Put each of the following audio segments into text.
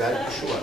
belki şu var.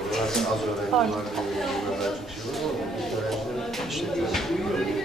Oralarda az öğrenci var. Burada daha çok şey var ama bu öğrencilerin işletmesi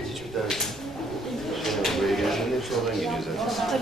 hiçbir şey yok. Buraya gelenlerin hepsi oradan geliyor zaten.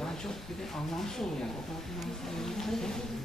Daha çok bir de anlamsız oluyor. O taraftan anlamsız O bu anlamıyor.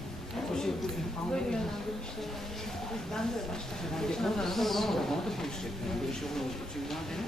Ben de başladım. Ekran arasında bulamadım. Onu da konuşacaktım. Yani böyle bir şey olmadı. Çünkü zaten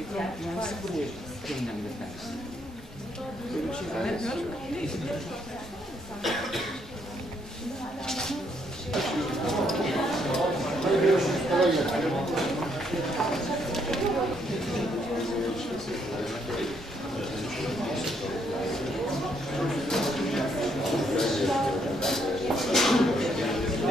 ekran mühendisi buraya bir tanesi. Böyle bir şey zannetmiyorum. Neyse. E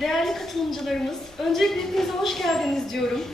Değerli katılımcılarımız, öncelikle hepinize hoş geldiniz diyorum.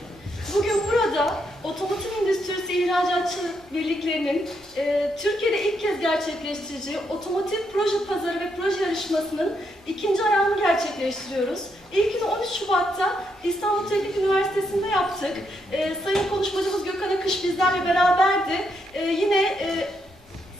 Bugün burada Otomotiv Endüstrisi İhracatçı Birliklerinin e, Türkiye'de ilk kez gerçekleştireceği Otomotiv Proje Pazarı ve Proje Yarışması'nın ikinci ayağını gerçekleştiriyoruz. İlkini 13 Şubat'ta İstanbul Teknik Üniversitesi'nde yaptık. E, Sayın konuşmacımız Gökhan Akış bizlerle beraberdi. E, yine e,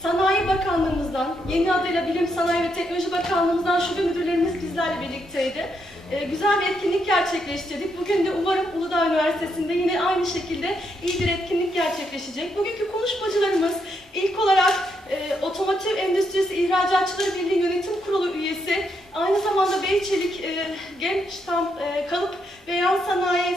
Sanayi Bakanlığımızdan, yeni adıyla Bilim Sanayi ve Teknoloji Bakanlığımızdan şube müdürlerimiz bizlerle birlikteydi. Ee, güzel bir etkinlik gerçekleştirdik. Bugün de umarım Uludağ Üniversitesi'nde yine aynı şekilde iyi bir etkinlik gerçekleşecek. Bugünkü konuşmacılarımız ilk olarak e, Otomotiv Endüstrisi İhracatçıları Birliği Yönetim Kurulu üyesi, aynı zamanda Beyçelik e, Genç Tam e, Kalıp ve Yan Sanayi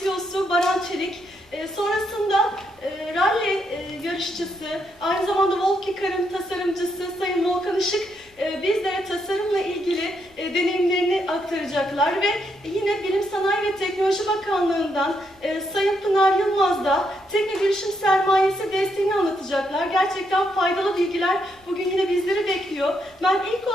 CEO'su Baran Çelik, e, sonrasında e, rally e, yarışçısı, aynı zamanda Volkikar'ın tasarımcısı Sayın Volkan Işık e, bizlere tasarımla ilgili e, deneyimlerini aktaracaklar ve yine Bilim Sanayi ve Teknoloji Bakanlığı'ndan e, Sayın Pınar Yılmaz da tekne girişim sermayesi desteğini anlatacaklar. Gerçekten faydalı bilgiler bugün yine bizleri bekliyor. Ben ilk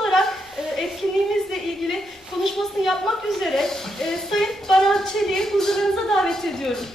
olarak e, etkinliğimizle ilgili konuşmasını yapmak üzere e, Sayın Baran Çelik'i huzurunuza davet ediyorum.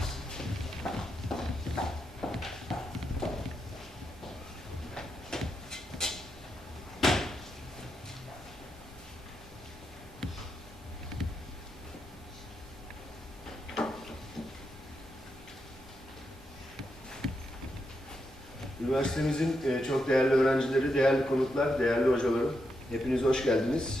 Üniversitemizin e, çok değerli öğrencileri, değerli konuklar, değerli hocalarım, hepiniz hoş geldiniz.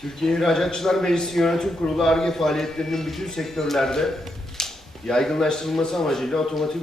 Türkiye İhracatçılar Meclisi Yönetim Kurulu ARGE faaliyetlerinin bütün sektörlerde yaygınlaştırılması amacıyla otomotiv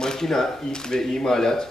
makina ve imalat,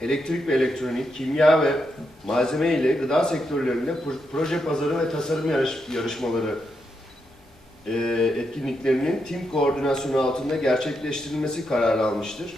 elektrik ve elektronik, kimya ve malzeme ile gıda sektörlerinde pro- proje pazarı ve tasarım yarış- yarışmaları e, etkinliklerinin tim koordinasyonu altında gerçekleştirilmesi kararı almıştır.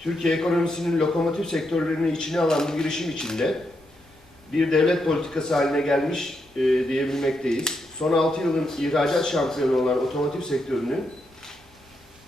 Türkiye ekonomisinin lokomotif sektörlerini içine alan bu girişim içinde bir devlet politikası haline gelmiş e, diyebilmekteyiz. Son 6 yılın ihracat şampiyonu olan otomotiv sektörünün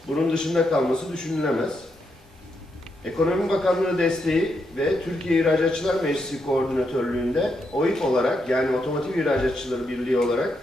bunun dışında kalması düşünülemez. Ekonomi Bakanlığı desteği ve Türkiye İhracatçılar Meclisi Koordinatörlüğünde OİP olarak yani Otomotiv İhracatçıları Birliği olarak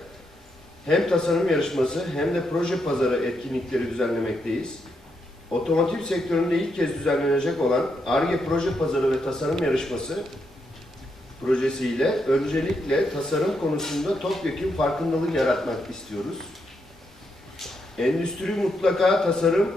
hem tasarım yarışması hem de proje pazarı etkinlikleri düzenlemekteyiz. Otomotiv sektöründe ilk kez düzenlenecek olan ARGE proje pazarı ve tasarım yarışması projesiyle öncelikle tasarım konusunda topyekun farkındalık yaratmak istiyoruz. Endüstri mutlaka tasarım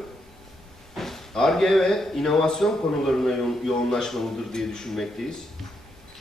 ARGE ve inovasyon konularına yo- yoğunlaşmalıdır diye düşünmekteyiz.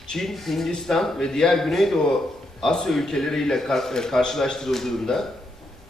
Çin, Hindistan ve diğer Güneydoğu Asya ülkeleriyle e, karşılaştırıldığında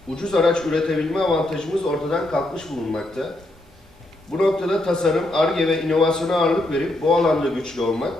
ucuz araç üretebilme avantajımız ortadan kalkmış bulunmakta. Bu noktada tasarım, ARGE ve inovasyona ağırlık verip bu alanda güçlü olmak,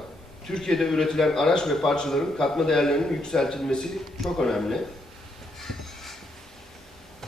Türkiye'de üretilen araç ve parçaların katma değerlerinin yükseltilmesi çok önemli.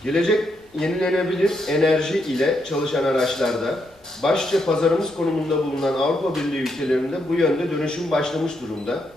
Gelecek yenilenebilir enerji ile çalışan araçlarda başlıca pazarımız konumunda bulunan Avrupa Birliği ülkelerinde bu yönde dönüşüm başlamış durumda.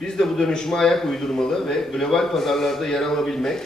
Biz de bu dönüşüme ayak uydurmalı ve global pazarlarda yer alabilmek,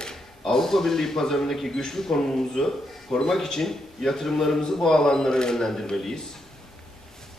Avrupa Birliği pazarındaki güçlü konumumuzu korumak için yatırımlarımızı bu alanlara yönlendirmeliyiz.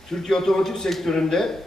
Türkiye otomotiv sektöründe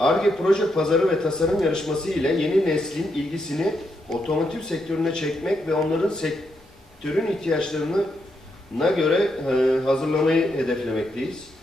ARGE proje pazarı ve tasarım yarışması ile yeni neslin ilgisini otomotiv sektörüne çekmek ve onların sektörün ihtiyaçlarına göre e, hazırlamayı hedeflemekteyiz.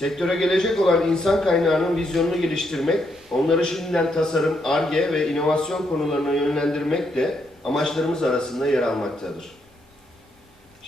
Sektöre gelecek olan insan kaynağının vizyonunu geliştirmek, onları şimdiden tasarım, ARGE ve inovasyon konularına yönlendirmek de amaçlarımız arasında yer almaktadır.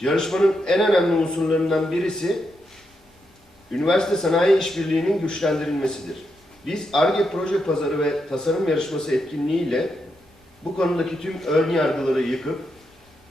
Yarışmanın en önemli unsurlarından birisi üniversite sanayi işbirliğinin güçlendirilmesidir. Biz ARGE proje pazarı ve tasarım yarışması etkinliğiyle bu konudaki tüm ön yargıları yıkıp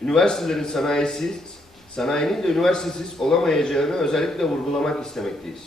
üniversitelerin sanayisiz, sanayinin de üniversitesiz olamayacağını özellikle vurgulamak istemekteyiz.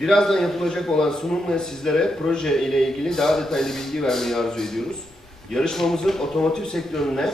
Birazdan yapılacak olan sunumla sizlere proje ile ilgili daha detaylı bilgi vermeyi arzu ediyoruz. Yarışmamızın otomotiv sektörüne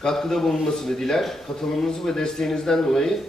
katkıda bulunmasını diler. Katılımınızı ve desteğinizden dolayı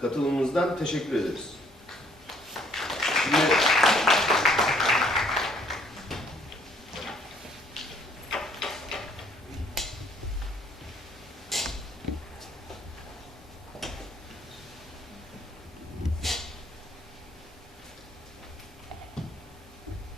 katılımınızdan teşekkür ederiz. Şimdi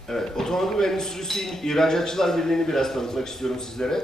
Evet, Otomotiv Endüstrisi İhracatçılar Birliği'ni biraz tanıtmak istiyorum sizlere.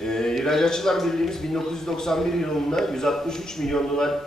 Ee, İhracatçılar Birliği'miz 1991 yılında 163 milyon dolar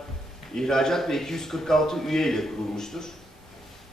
ihracat ve 246 üye ile kurulmuştur.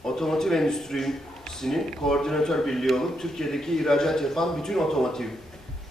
Otomotiv Endüstrisi'nin koordinatör birliği olup Türkiye'deki ihracat yapan bütün otomotiv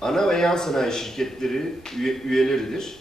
ana ve yan sanayi şirketleri üye- üyeleridir.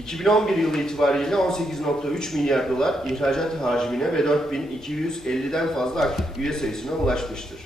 2011 yılı itibariyle 18.3 milyar dolar ihracat hacmine ve 4250'den fazla üye sayısına ulaşmıştır.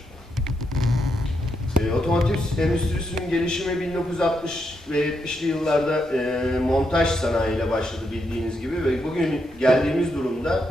E, otomotiv endüstrisinin gelişimi 1960 ve 70'li yıllarda e, montaj sanayiyle başladı bildiğiniz gibi ve bugün geldiğimiz durumda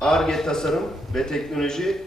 ARGE tasarım ve teknoloji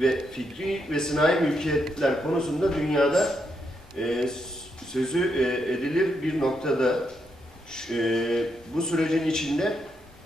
ve fikri ve sanayi mülkiyetler konusunda dünyada e, sözü e, edilir bir noktada E, bu sürecin içinde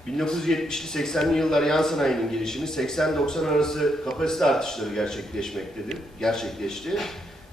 1970'li 80'li yıllar yan sanayinin gelişimi 80-90 arası kapasite artışları gerçekleşmektedir, gerçekleşti.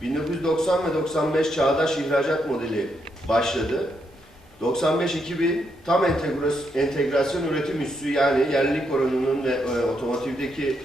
1990 ve 95 çağdaş ihracat modeli başladı. 95-2000 tam entegras- entegrasyon üretim üssü yani yerlilik oranının ve e, otomotivdeki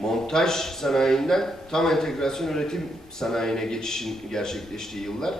montaj sanayinden tam entegrasyon üretim sanayine geçişin gerçekleştiği yıllar.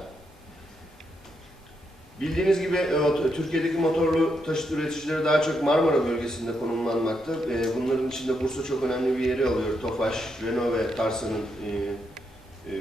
Bildiğiniz gibi e, Türkiye'deki motorlu taşıt üreticileri daha çok Marmara bölgesinde konumlanmakta. E, Bunların içinde Bursa çok önemli bir yeri alıyor. Tofaş, Renault ve Tarsa'nın e,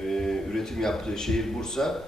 üretim yaptığı şehir Bursa.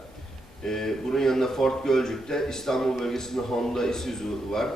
Bunun yanında Ford Gölcük'te, İstanbul bölgesinde Honda, Isuzu var.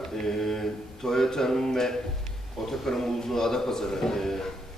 Toyota'nın ve Otokar'ın bulunduğu Adapazarı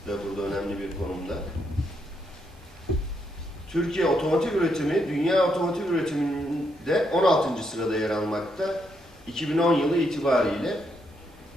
da burada önemli bir konumda. Türkiye otomotiv üretimi dünya otomotiv üretiminde 16. sırada yer almakta. 2010 yılı itibariyle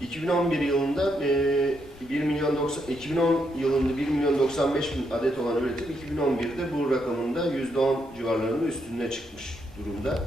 2011 yılında e, 1 milyon 90 2010 yılında 1 milyon 95 bin adet olan üretim 2011'de bu rakamında %10 civarlarının üstüne çıkmış durumda.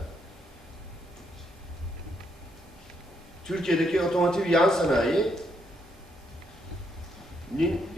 Türkiye'deki otomotiv yan sanayi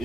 e,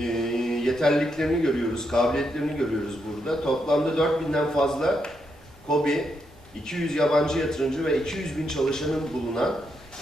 yeterliliklerini görüyoruz, kabiliyetlerini görüyoruz burada. Toplamda 4000'den fazla KOBİ, 200 yabancı yatırımcı ve 200 bin çalışanın bulunan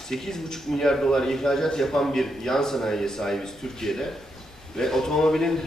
8,5 milyar dolar ihracat yapan bir yan sanayiye sahibiz Türkiye'de. Ve otomobilin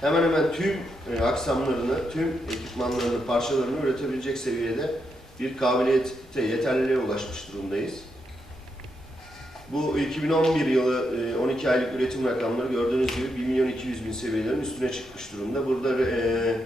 hemen hemen tüm e, aksamlarını, tüm ekipmanlarını, parçalarını üretebilecek seviyede bir kabiliyete, yeterliliğe ulaşmış durumdayız. Bu 2011 yılı e, 12 aylık üretim rakamları gördüğünüz gibi 1 milyon 200 bin seviyelerin üstüne çıkmış durumda. Burada e,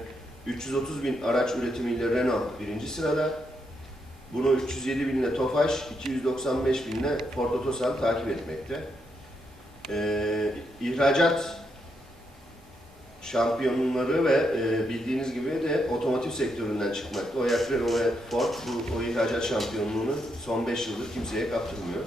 330 bin araç üretimiyle Renault birinci sırada. Bunu 307 binle Tofaş, 295 binle Ford Otosan takip etmekte. Ee, ihracat şampiyonları ve e, bildiğiniz gibi de otomotiv sektöründen çıkmakta. Oyak Renault ve Ford bu o ihracat şampiyonluğunu son 5 yıldır kimseye kaptırmıyor.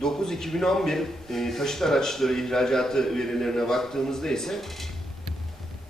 2009-2011 e, taşıt araçları ihracatı verilerine baktığımızda ise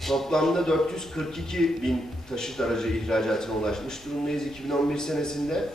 toplamda 442 bin taşıt aracı ihracatına ulaşmış durumdayız 2011 senesinde.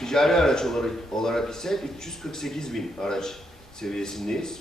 Ticari araç olarak, olarak ise 348 bin araç seviyesindeyiz.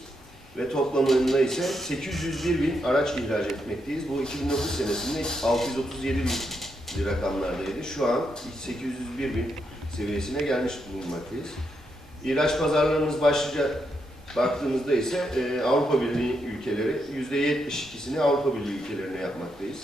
Ve toplamında ise 801 bin araç ihraç etmekteyiz. Bu 2009 senesinde 637 bin rakamlardaydı. Şu an 801 bin seviyesine gelmiş bulunmaktayız. İhraç pazarlarımız başlıca baktığımızda ise e, Avrupa Birliği ülkeleri %72'sini Avrupa Birliği ülkelerine yapmaktayız.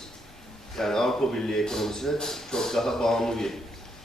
Yani Avrupa Birliği ekonomisine çok daha bağımlı bir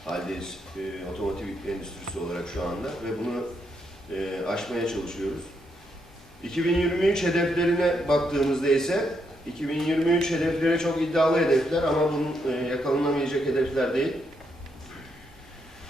haldeyiz e, otomotiv endüstrisi olarak şu anda ve bunu e, aşmaya çalışıyoruz. 2023 hedeflerine baktığımızda ise 2023 hedefleri çok iddialı hedefler ama bunun e, yakalanamayacak hedefler değil.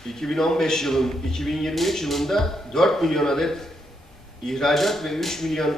2015 yılın 2023 yılında 4 milyon adet ihracat ve 3 milyon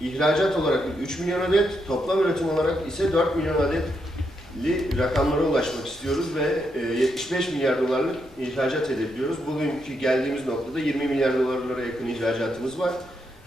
ihracat olarak 3 milyon adet, toplam üretim olarak ise 4 milyon adetli rakamlara ulaşmak istiyoruz ve e, 75 milyar dolarlık ihracat hedefliyoruz. Bugünkü geldiğimiz noktada 20 milyar dolarlara yakın ihracatımız var.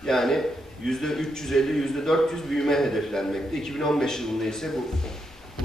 Yani %350, %400 büyüme hedeflenmekte. 2015 yılında ise bu,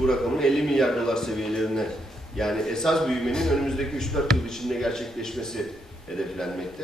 bu rakamın 50 milyar dolar seviyelerine yani esas büyümenin önümüzdeki 3-4 yıl içinde gerçekleşmesi hedeflenmekte.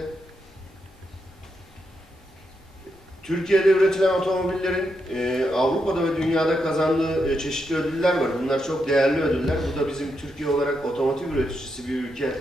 Türkiye'de üretilen otomobillerin e, Avrupa'da ve dünyada kazandığı e, çeşitli ödüller var. Bunlar çok değerli ödüller. Bu da bizim Türkiye olarak otomotiv üreticisi bir ülke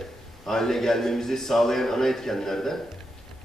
haline gelmemizi sağlayan ana etkenlerden.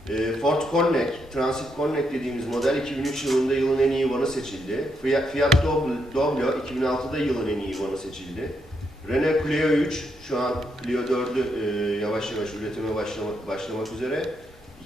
E, Ford Connect, Transit Connect dediğimiz model 2003 yılında yılın en iyi vanı seçildi. Fiat, Fiat Doblo 2006'da yılın en iyi vanı seçildi. Renault Clio 3, şu an Clio 4'ü e, yavaş yavaş üretime başlamak, başlamak üzere.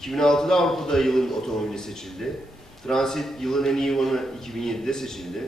2006'da Avrupa'da yılın otomobili seçildi. Transit yılın en iyi vanı 2007'de seçildi.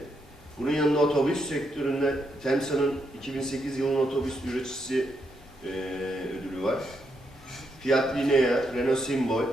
Bunun yanında otobüs sektöründe Temsa'nın 2008 yılın otobüs üreticisi e, ödülü var. Fiat Linea, Renault Symbol,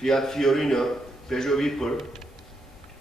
Fiat Fiorino, Peugeot Viper,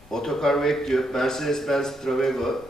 Otokar Vecchio, Mercedes-Benz Travego,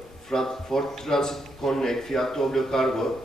Ford Transit Connect, Fiat Doblo Cargo,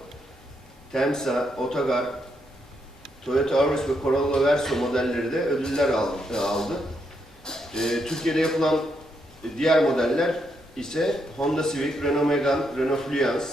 Temsa, Otogar, Toyota Auris ve Corolla Verso modelleri de ödüller aldı. aldı. Ee, Türkiye'de yapılan diğer modeller ise Honda Civic, Renault Megane, Renault Fluence,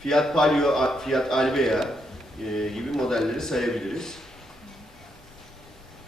Fiat Palio, Fiat Albea e, gibi modelleri sayabiliriz.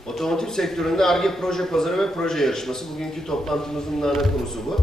Otomotiv sektöründe ARGE proje pazarı ve proje yarışması. Bugünkü toplantımızın ana konusu bu.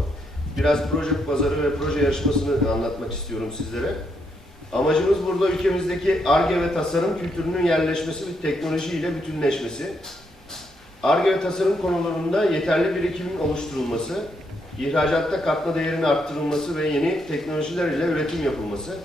Biraz proje pazarı ve proje yarışmasını anlatmak istiyorum sizlere. Amacımız burada ülkemizdeki ARGE ve tasarım kültürünün yerleşmesi ve teknolojiyle bütünleşmesi. ARGE ve tasarım konularında yeterli birikimin oluşturulması, ihracatta katma değerinin arttırılması ve yeni teknolojiler ile üretim yapılması,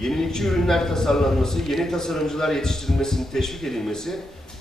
yenilikçi ürünler tasarlanması, yeni tasarımcılar yetiştirilmesinin teşvik edilmesi,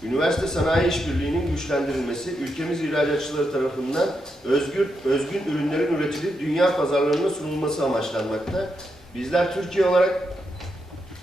üniversite sanayi işbirliğinin güçlendirilmesi, ülkemiz ihracatçıları tarafından özgür, özgün ürünlerin üretilip dünya pazarlarına sunulması amaçlanmakta. Bizler Türkiye olarak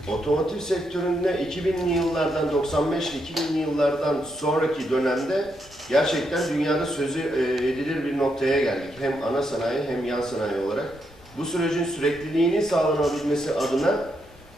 otomotiv sektöründe 2000'li yıllardan 95 2000'li yıllardan sonraki dönemde gerçekten dünyada sözü e, edilir bir noktaya geldik. Hem ana sanayi hem yan sanayi olarak. Bu sürecin sürekliliğinin sağlanabilmesi adına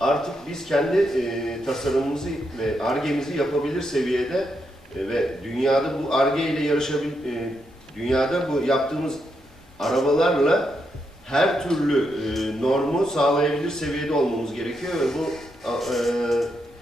artık biz kendi e, tasarımımızı ve argemizi yapabilir seviyede e, ve dünyada bu arge ile yarışabil e, dünyada bu yaptığımız arabalarla her türlü e, normu sağlayabilir seviyede olmamız gerekiyor ve bu e,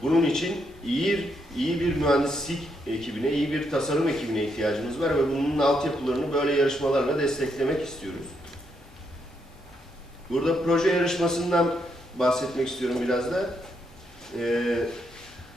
bunun için iyi iyi bir mühendislik ekibine, iyi bir tasarım ekibine ihtiyacımız var ve bunun altyapılarını böyle yarışmalarla desteklemek istiyoruz. Burada proje yarışmasından bahsetmek istiyorum biraz da. E,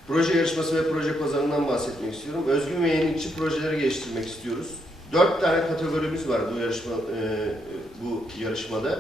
proje yarışması ve proje pazarından bahsetmek istiyorum. Özgün ve yenilikçi projeleri geliştirmek istiyoruz. Dört tane kategorimiz var bu yarışma e, bu yarışmada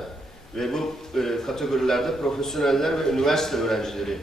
ve bu e, kategorilerde profesyoneller ve üniversite öğrencileri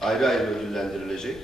ayrı ayrı ödüllendirilecek.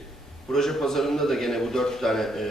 Proje pazarında da gene bu dört tane e,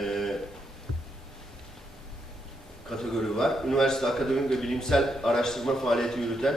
kategori var. Üniversite, akademik ve bilimsel araştırma faaliyeti yürüten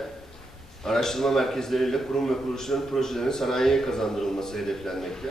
araştırma merkezleriyle kurum ve kuruluşların projelerinin sanayiye kazandırılması hedeflenmekte.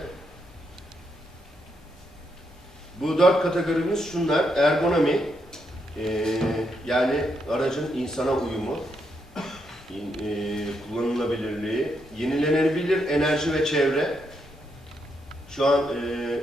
Bu dört kategorimiz şunlar. Ergonomi, eee, yani aracın insana uyumu, eee, kullanılabilirliği, yenilenebilir enerji ve çevre. Şu an eee,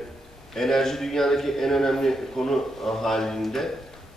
enerji dünyadaki en önemli konu halinde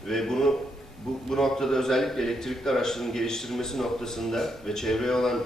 ve bunu bu, bu noktada özellikle elektrikli araçların geliştirilmesi noktasında ve çevreye olan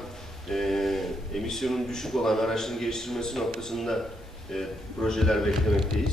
eee emisyonun düşük olan araçların geliştirilmesi noktasında eee, projeler beklemekteyiz.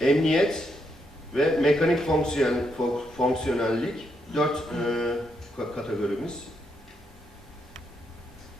Emniyet ve mekanik fonksiyon, fon- fonksiyonellik dört ka- kategorimiz.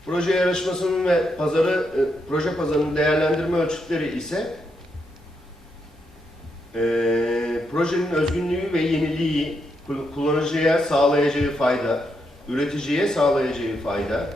Proje yarışmasının ve pazarı, e, proje pazarının değerlendirme ölçütleri ise e, projenin özgünlüğü ve yeniliği, kul- kullanıcıya sağlayacağı fayda, üreticiye sağlayacağı fayda.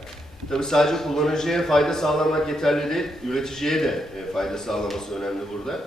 Tabi sadece kullanıcıya fayda sağlamak yeterli değil, üreticiye de e, fayda sağlaması önemli burada.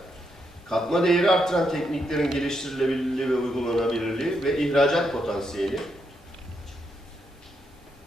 Katma değeri arttıran tekniklerin geliştirilebilirliği ve uygulanabilirliği ve ihracat potansiyeli.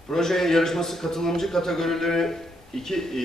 Proje yarışması katılımcı kategorileri iki e,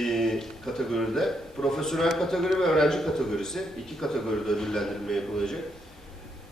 kategoride, profesyonel kategori ve öğrenci kategorisi iki kategoride ödüllendirme yapılacak.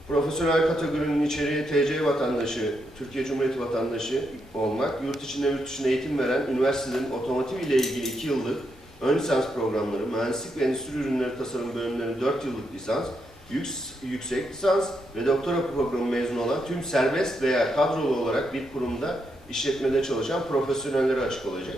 Profesyonel kategorinin içeriği TC vatandaşı, Türkiye Cumhuriyeti vatandaşı olmak, yurt içinde yurt dışında eğitim veren üniversitelerin otomotiv ile ilgili 2 yıllık ön lisans programları, mühendislik ve endüstri ürünleri tasarım bölümlerinin 4 yıllık lisans, yüks- yüksek lisans ve doktora programı mezunu olan tüm serbest veya kadrolu olarak bir kurumda işletmede çalışan profesyonellere açık olacak.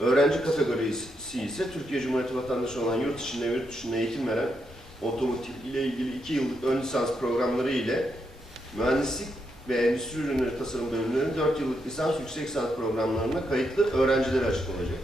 Öğrenci kategorisi ise Türkiye Cumhuriyeti vatandaşı olan yurt içinde ve yurt dışında eğitim veren otomotiv ile ilgili 2 yıllık ön lisans programları ile mühendislik ve endüstri ürünleri tasarım bölümlerinin 4 yıllık lisans yüksek lisans programlarına kayıtlı öğrencilere açık olacak.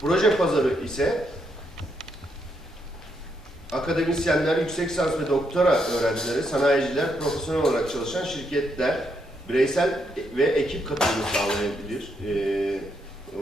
Proje pazarı ise akademisyenler, yüksek lisans ve doktora öğrencileri, sanayiciler, profesyonel olarak çalışan şirketler, bireysel ve ekip katılımı sağlayabilir eee,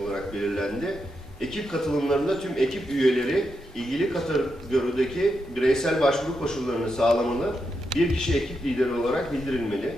olarak belirlendi. Ekip katılımlarında tüm ekip üyeleri ilgili kategorideki bireysel başvuru koşullarını sağlamalı, bir kişi ekip lideri olarak bildirilmeli.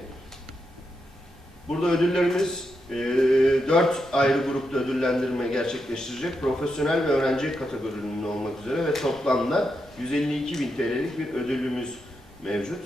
Burada ödüllerimiz eee, dört ayrı grupta ödüllendirme gerçekleştirecek. Profesyonel ve öğrenci kategorilerinde olmak üzere ve toplamda 152 bin TL'lik bir ödülümüz mevcut.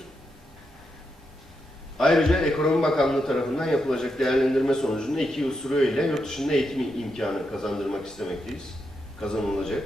Ayrıca Ekonomi Bakanlığı tarafından yapılacak değerlendirme sonucunda 2 yıl süreyle yurt dışında eğitim imkanı kazandırmak istemekteyiz. Kazanılacak.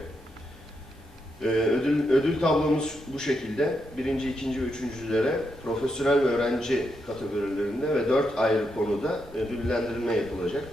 Ee, ödül, ödül tablomuz bu şekilde. Birinci, ikinci ve üçüncülere profesyonel ve öğrenci kategorilerinde ve dört ayrı konuda ödüllendirme yapılacak.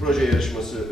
Proje yarışması